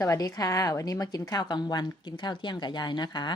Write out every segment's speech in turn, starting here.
สวัสดีค่ะ วันนี้มากินข้าวกลางวัน กินข้าวเที่ยงกับยายนะคะ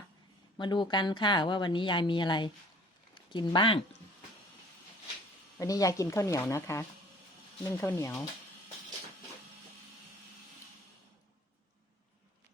มาดูกันค่ะว่าวันนี้ยายมีอะไร กินบ้าง วันนี้ยายกินข้าวเหนียวนะคะนึ่งข้าวเหนียว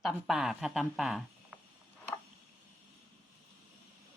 ตำป่าค่ะตำป่า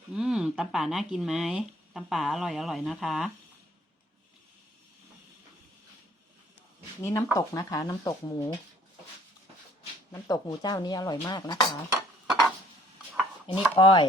อืมตำป่าน่ากินไหมตำป่าอร่อยอร่อยนะคะ นี่น้ำตกนะคะ น้ำตกหมู น้ำตกหมูเจ้านี้อร่อยมากนะคะ อันนี้ก้อย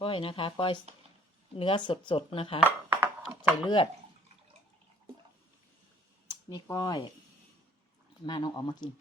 ก้อยนะคะ ก้อยเนื้อสดๆนะคะ ใส่เลือด นี่ก้อย มาน้องออกมากิน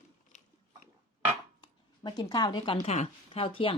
มากินข้าวด้วยกันค่ะ ข้าวเที่ยง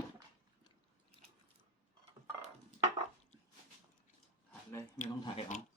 ถ่ายเลยไม่ต้องถ่ายเอา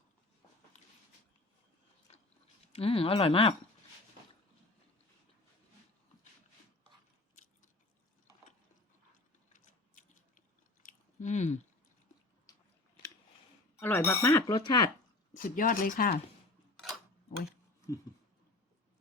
อืม อร่อยมาก อืม อร่อยมากๆ รสชาติสุดยอดเลยค่ะ โอ้ย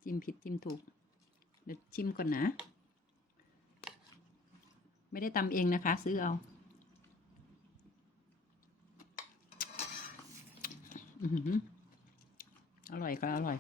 จิ้มผิดจิ้มถูก เดี๋ยวชิมก่อนนะ ไม่ได้ตำเองนะคะ ซื้อเอา อืออร่อยก็อร่อย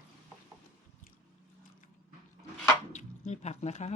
นี่ผักนะคะ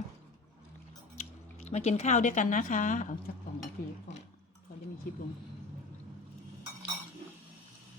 มากินข้าวด้วยกันนะคะ เอาจักกล่องเอาพี่ก่อนพอได้มีคลิปลง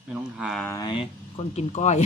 ไม่ต้องถ่าย คนกินก้อย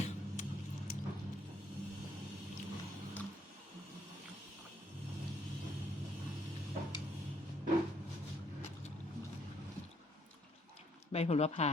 ใบโหระพา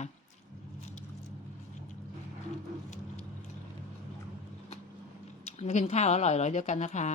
มากินข้าวอร่อยๆเดียวกันนะคะ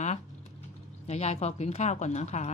เดี๋ยวยายขอกินข้าวก่อนนะคะ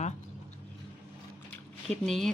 คลิปนี้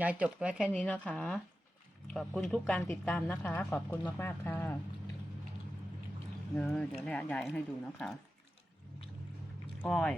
ยายจบไว้แค่นี้นะคะ ขอบคุณทุกการติดตามนะคะ ขอบคุณมากๆค่ะเออเดี๋ยวแล้ยายให้ดูนะคะก้อย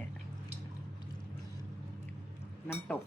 น้ำตก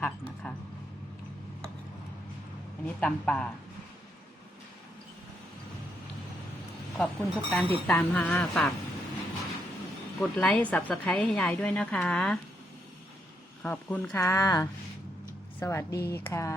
ผักนะคะ อันนี้ตำป่า ขอบคุณทุกการติดตามค่ะฝากกดไลค์สับสไครต์ให้ยายด้วยนะคะ ขอบคุณค่ะ สวัสดีค่ะ